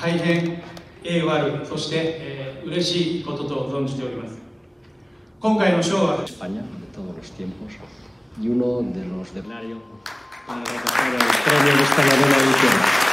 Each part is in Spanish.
大変栄誉あるそして、えー、嬉しいことと存じております今回の賞は España de todos los tiempos y uno de los de para recoger el premio de esta novena edición.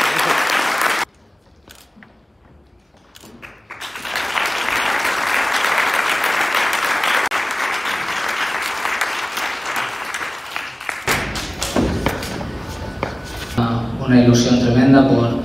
una ilusión tremenda por,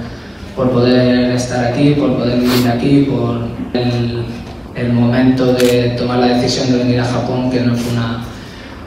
por poder estar aquí, por poder vivir aquí, por el, momento de tomar la decisión de venir a Japón, que no fue una,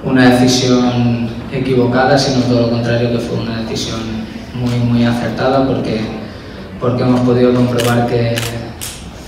una decisión equivocada, sino todo lo contrario, que fue una decisión muy, muy acertada, porque, porque hemos podido comprobar que,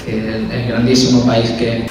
el grandísimo país que,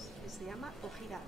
se se llama Ojira.